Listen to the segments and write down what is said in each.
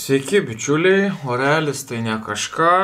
Sveiki, bičiuliai, orelis tai ne kažką,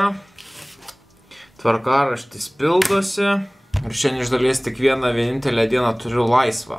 tvarkaraštis pildosi ir šiandien iš dalies tik vieną vienintelę dieną turiu laisvą.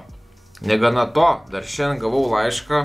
Negana to, dar šiandien gavau laišką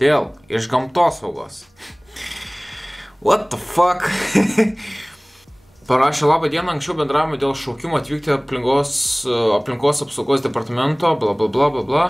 vėl iš gamtosaugos. What the fuck? Parašė labą dieną, anksčiau bendravome dėl šaukimo atvykti aplinkos, aplinkos apsaugos departamento, bla bla bla bla bla,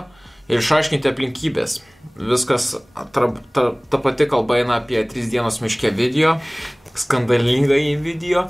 ir išaiškinti aplinkybės. Viskas, ta, ta, ta pati kalba eina apie 3 dienos miške video, skandalingą į video.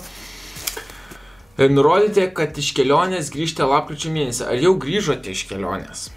Ir nurodyti, kad iš kelionės grįžti lapkričio mėnesį. Ar jau grįžote iš kelionės?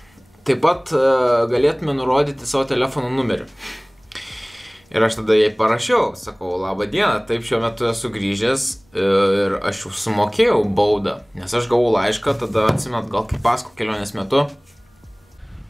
Taip pat uh, galėtume nurodyti savo telefono numerį. Ir aš tada jai parašiau, sakau, laba diena, taip šiuo metu esu grįžęs ir aš jau sumokėjau baudą, nes aš gavau laišką, tada atsimet, gal kaip pasko kelionės metu.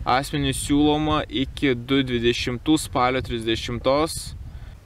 Asmenys siūloma iki 2.20 spalio 30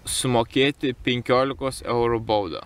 sumokėti 15 eurų baudą.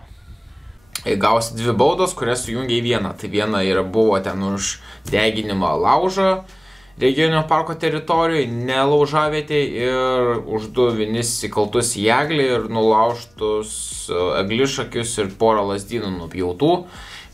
Gausi dvi baudos, kurias sujungia į vieną. Tai viena yra buvo ten už deginimą laužą, regioninio parko teritorijoje, nelaužavietėje ir už du vienis įkaltus į eglį ir nulaužtus eglišakius ir porą lasdynų nupjautų.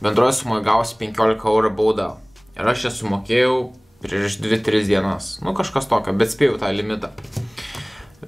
Bendroje sumoje gausi 15 eurų baudą. Ir aš ją sumokėjau prieš 2-3 dienas. Nu kažkas tokio, bet spėjau tą limitą.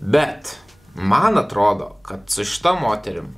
Bet man atrodo, kad su šita moterim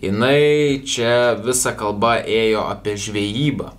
jinai čia visa kalba ėjo apie žvejybą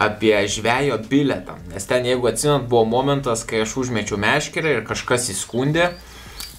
apie žvejo biletą. Nes ten, jeigu atsinant, buvo momentas, kai aš užmečiau meškerę ir kažkas įskundė,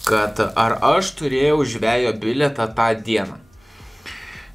kad ar aš turėjau žvejo biletą tą dieną.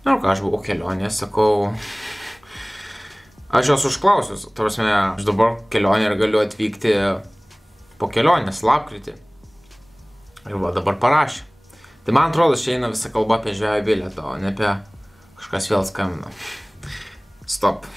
Na, nu, ką aš buvau kelionė, sakau, aš jos užklausiu, tarsi, aš dabar kelionė ir galiu atvykti po kelionės, lapkritį. Ir va, dabar parašė. Tai man atrodo, čia eina visa kalba apie žvejo biletą, o ne apie kažkas vėl skambina. Stop.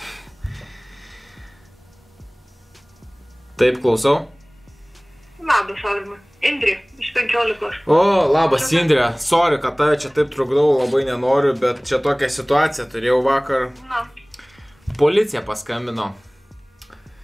Taip, klausau. Labas, Aurimai. Indrė, iš 15. O, labas, Indrė. Sorry, kad tave čia taip trukdau, labai nenoriu, bet čia tokia situacija turėjau vakar. Na, Policija paskambino.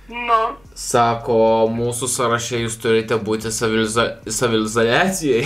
nu, Sako, mūsų sąraše jūs turite būti saviliza- saviizoliacijai.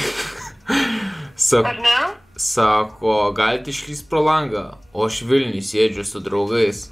Sak, ar ne? sako, galite išlysti pro langą, o aš Vilniui sėdžiu su draugais.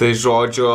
Tai žodžio,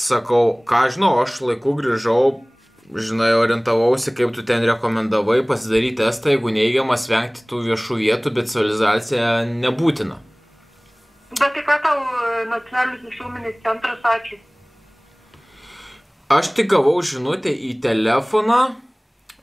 sakau, ką žinau, aš laiku grįžau, žinai, orientavausi, kaip tu ten rekomendavai pasidaryti testą, jeigu neigiamas vengti tų viešų vietų, bet civilizacija nebūtina. Bet tai ką tau e, nacionalinis visuomenės centras sakė? Aš tik gavau žinutę į telefoną,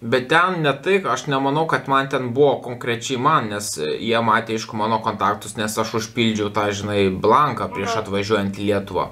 bet ten ne tai, aš nemanau, kad man ten buvo konkrečiai man, nes jie matė, aišku, mano kontaktus, nes aš užpildžiau tą, žinai, blanką prieš atvažiuojant į Lietuvą.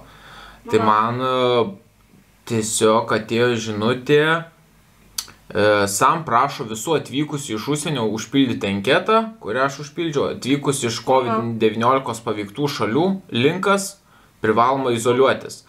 Tai man e, tiesiog atėjo žinutė, e, Sam prašo visų atvykusių iš užsienio užpildyti anketą, kurią aš užpildžiau. Atvykus iš COVID-19 paveiktų šalių, linkas privaloma izoliuotis.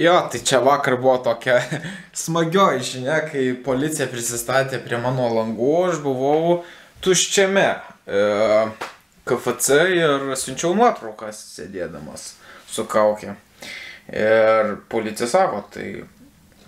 Jo, tai čia vakar buvo tokia smagioji žinia, kai policija prisistatė prie mano langų, aš buvau tuščiame e, KFC ir siunčiau nuotraukas sėdėdamas su kaukė. Ir policija sako, tai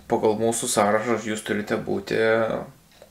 pagal mūsų sąrašą jūs turite būti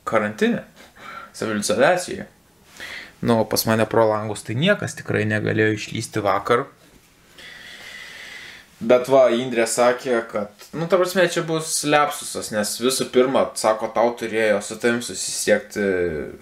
karantinė, saviizoliacijoje. Nu, pas mane pro langus tai niekas tikrai negalėjo išlysti vakar. Bet va, Indrė sakė, kad, nu, ta prasme, čia bus lepsusas, nes visų pirma, sako, tau turėjo su tavim susisiekti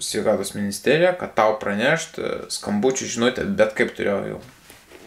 sveikatos ministerija, kad tau pranešti skambučių žinutę, bet kaip turėjo jau.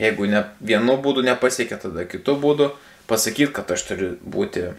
Jeigu ne, vienu būdu nepasiekė, tada kitu būdu pasakyti, kad aš turiu būti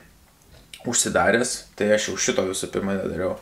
užsidaręs, tai aš jau šito visų pirma nedariau.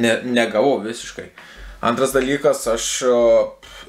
Ne, negavau visiškai. Antras dalykas, aš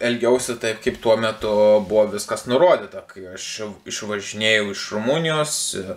elgiausi taip, kaip tuo metu buvo viskas nurodyta, kai aš išvažinėjau iš Rumunijos, e,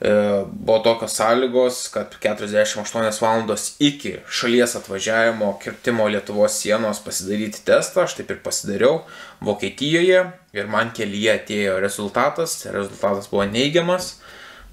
e, buvo tokios sąlygos, kad 48 valandos iki šalies atvažiavimo kirtimo Lietuvos sienos pasidaryti testą, aš taip ir pasidariau Vokietijoje ir man kelyje atėjo rezultatas, rezultatas buvo neigiamas,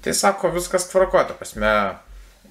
tai sako viskas tvarko, ta prasme,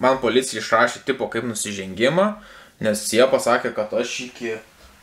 man policija išrašė tipo kaip nusižengimą, nes jie pasakė, kad aš iki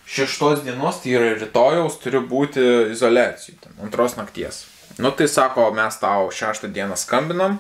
šeštos dienos, tai yra rytojaus, turiu būti izolacijų, ten, antros nakties. Nu tai sako, mes tau šeštą dieną skambinam,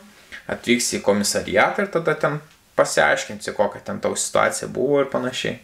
atvyksi į komisariatą ir tada ten pasiaiškinsi, kokia ten tau situacija buvo ir panašiai.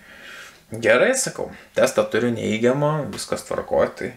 Gerai, sakau, testą turiu neįgiamą, viskas tvarkoja, tai...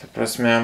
Tai prasme,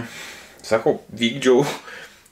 sakau, vykdžiau,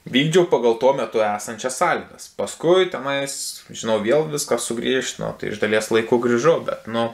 vykdžiau pagal tuo metu esančias sąlygas. Paskui tenais, žinau, vėl viską sugrįžtino, tai iš dalies laiku grįžau, bet, nu,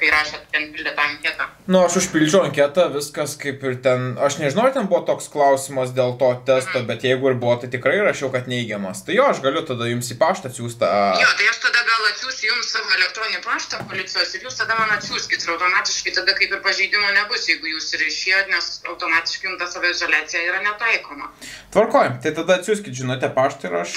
kai rašėt ten pildę tą anketą? Nu, aš užpildžiau anketą, viskas kaip ir ten, aš nežinau, ar ten buvo toks klausimas dėl to testo, bet jeigu ir buvo, tai tikrai rašiau, kad neigiamas. Tai jo, aš galiu tada jums į paštą atsiųsti. Jo, tai aš tada gal atsiųsiu jums savo elektroninį paštą policijos ir jūs tada man atsiųskit ir automatiškai tada kaip ir pažeidimo nebus, jeigu jūs ir išėjot, nes automatiškai jums ta saviizolacija yra netaikoma. Tvarkoj, tai tada atsiųskit žinutę paštą ir aš...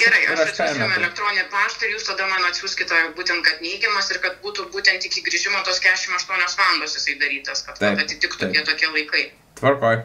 Gerai, aš atsiųsiu elektroninį paštą ir jūs tada man atsiųskite būtent, kad neigiamas ir kad būtų būtent iki grįžimo tos 48 valandos jisai darytas, kad, Taip, kad atitiktų taip. tie tokie laikai. Tvarkoj.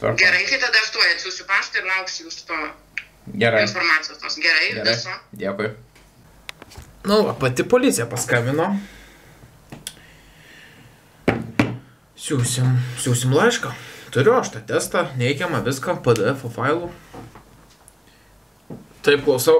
Tvarkoj. Gerai, tai tada aš tuo atsiųsiu paštą ir lauksiu jūsų to Gerai. informacijos tos. Gerai, Gerai. viso. Dėkui. Nu, pati policija paskambino. Siūsim, siūsim laišką. Turiu aš tą testą, neigiamą viską, PDF failų. Taip, klausau.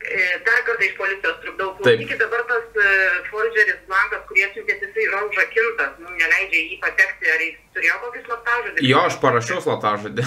E, Dar kartą iš policijos trukdau. Taip. Klausykit, dabar tas e, forgeris blankas, kurį atsiuntėt, jisai yra užrakintas, nu, neleidžia jį patekti, ar jis turėjo kokį slaptažodį? Jo, aš parašiau slaptažodį.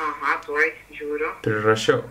Aha, tuoj, žiūriu. Prirašiau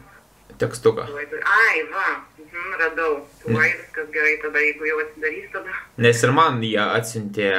tekstuką. Ai, va, mhm, radau. Tuoj, viskas gerai, tada jeigu jau atsidarys, tada. Nes ir man jie atsiuntė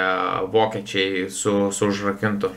vokiečiai su, su užrakintu.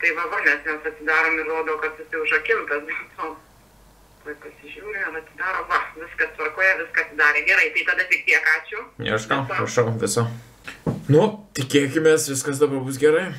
Tai va, va, nes mes atsidarom ir rodo, kad jisai užrakintas. Pasižiūrė, ar atidaro, va, viskas tvarkoja, viskas atidarė. Gerai, tai tada tik tiek, ačiū. Ieškau, prašau, viso. Nu, tikėkime, viskas dabar bus gerai.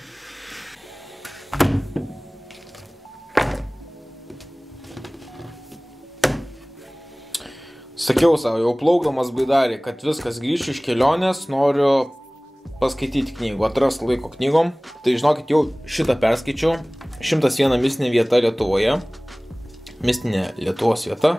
Sakiau savo, jau plaukdamas baidarį, kad viskas grįšiu iš kelionės, noriu paskaityti knygų, atrasti laiko knygom. Tai žinokit, jau šitą perskaičiau. 101 mistinė vieta Lietuvoje. Mistinė Lietuvos vieta.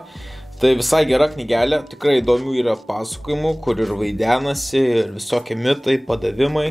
Tai visai gera knygelė, tikrai įdomių yra pasakojimų, kur ir vaidenasi, ir visokie mitai, padavimai.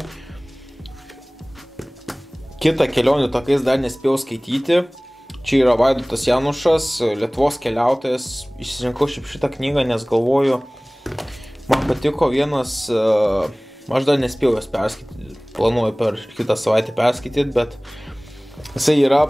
Kitą kelionių takais dar nespėjau skaityti. Čia yra Vaidotas Janušas, Lietuvos keliautojas. Išsirinkau šiaip šitą knygą, nes galvoju, man patiko vienas, e, aš dar nespėjau jos perskaityti, planuoju per kitą savaitę perskaityti, bet jisai yra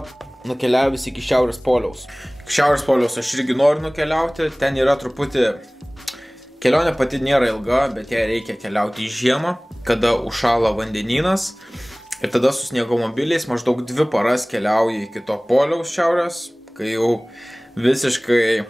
nukeliavęs iki Šiaurės poliaus. Šiaurės poliaus aš irgi noriu nukeliauti, ten yra truputį Kelionė pati nėra ilga, bet ją reikia keliauti į žiemą, kada užšala vandenynas. Ir tada su sniegomobiliais maždaug dvi paras keliauji iki to poliaus šiaurės, kai jau visiškai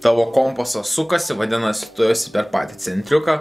tavo kompasas sukasi, vadinasi, tu esi per patį centriuką.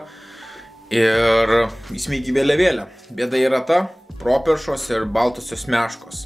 Ir įsmeigi vėliavėlę. Bėda yra ta, properšos ir baltosios meškos.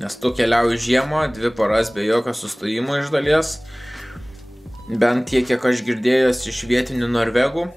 Nes tu keliauji žiemą, dvi paras be jokio sustojimo iš dalies bent tiek, kiek aš girdėjęs iš vietinių norvegų,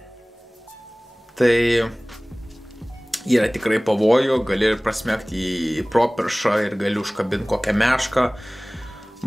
tai yra tikrai pavojų, gali ir prasmekti į properšą ir gali užkabinti kokią mešką.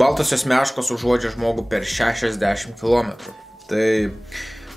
Baltosios meškos užuodžia žmogų per 60 km. Tai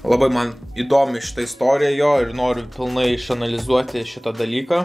labai man įdomi šitą istoriją jo ir noriu pilnai išanalizuoti šitą dalyką.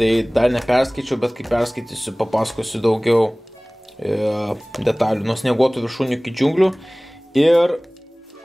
Tai dar neperskaičiau, bet kai perskaitysiu, papasakosiu daugiau e, detalių nuo snieguotų viršūnių iki džiunglių. Ir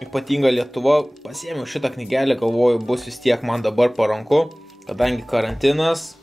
ypatinga Lietuva, pasiėmiau šitą knygelę, galvoju, bus vis tiek man dabar paranku, kadangi karantinas,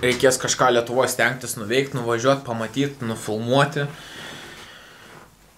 reikės kažką Lietuvoje stengtis nuveikti, nuvažiuoti, pamatyti, nufilmuoti.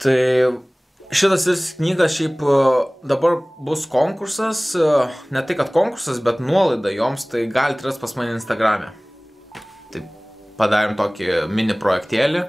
Tai šitas vis knygas šiaip e, dabar bus konkursas, e, ne tai kad konkursas, bet nuolaida joms, tai galite rasti pas mane Instagram'e. Padarėm tokį mini projektėlį.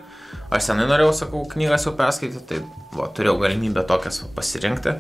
Aš senai norėjau, sakau, knygas jau perskaityti, tai va, turėjau galimybę tokias pasirinkti.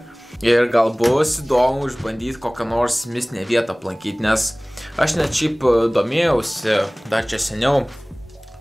Ir gal bus įdomu išbandyti kokią nors mistinę vietą aplankyti, nes aš net šiaip e, domėjausi dar čia seniau,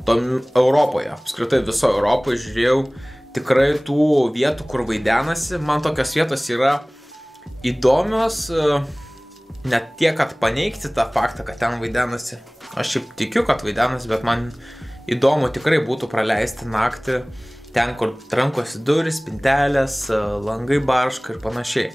tom Europoje, apskritai viso Europoje žiūrėjau tikrai tų vietų, kur vaidenasi. Man tokios vietos yra įdomios, e, net tiek, kad paneigti tą faktą, kad ten vaidenasi. Aš šiaip tikiu, kad vaidenasi, bet man įdomu tikrai būtų praleisti naktį ten, kur trankosi duris, spintelės, e, langai barška ir panašiai.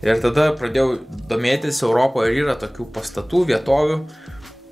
Ir tada pradėjau domėtis Europoje yra tokių pastatų, vietovių,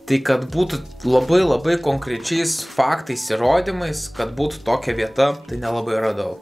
tai kad būtų labai labai konkrečiais faktais, įrodymais, kad būtų tokia vieta, tai nelabai radau.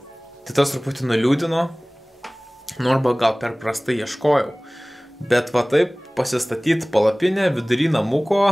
Tai tas truputį nuliūdino, nu arba gal per prastai ieškojau. Bet va taip pasistatyti palapinę vidury namuko,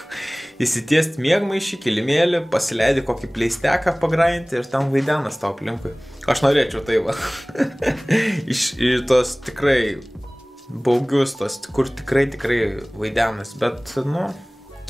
įsitiesti mėgmaišį, kilimėlį, pasileidi kokį pleisteką pagrainti ir ten vaidenas tau aplinkui. Aš norėčiau tai va. iš, iš tos tikrai baugius, tos, kur tikrai tikrai vaidenas, bet, nu,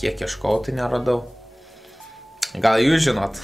kiek ieškau, tai neradau. Gal jūs žinot?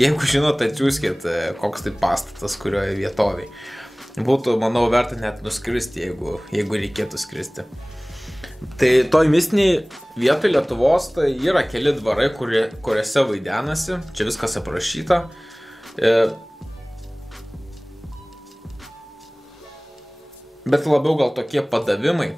Jeigu žinot, atsiųskit, e, koks tai pastatas, kurioje vietoviai. Būtų, manau, verta net nuskristi, jeigu, jeigu reikėtų skristi. Tai toj mistiniai vietoj Lietuvos tai yra keli dvarai, kurie, kuriuose vaidenasi, čia viskas aprašyta. E, bet labiau gal tokie padavimai,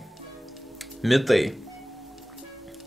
mitai,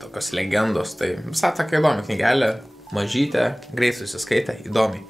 tokios legendos, tai visą tokia įdomi knygelė, mažytė, greit susiskaitė, įdomiai.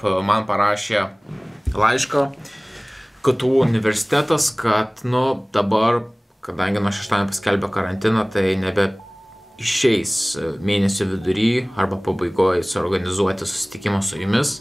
Man parašė laišką KTU universitetas, kad, nu, dabar, kadangi nuo šeštadienio paskelbė karantiną, tai nebe išeis mėnesio vidury arba pabaigoje suorganizuoti susitikimą su jumis.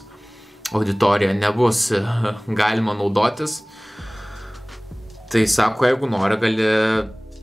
Auditorija nebus galima naudotis. Tai sako, jeigu nori, gali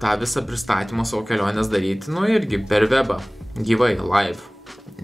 tą visą pristatymą savo kelionės daryti, nu irgi per webą gyvai, live.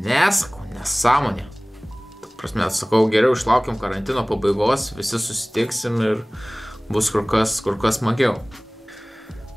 Nesakau, nesąmonė. Prasme, sakau, geriau išlaukiam karantino pabaigos, visi susitiksim ir bus kur kas, kur kas smagiau.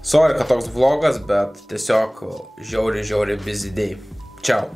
Sorry, kad toks vlogas, bet tiesiog žiauri, žiauri busy day. Čiau.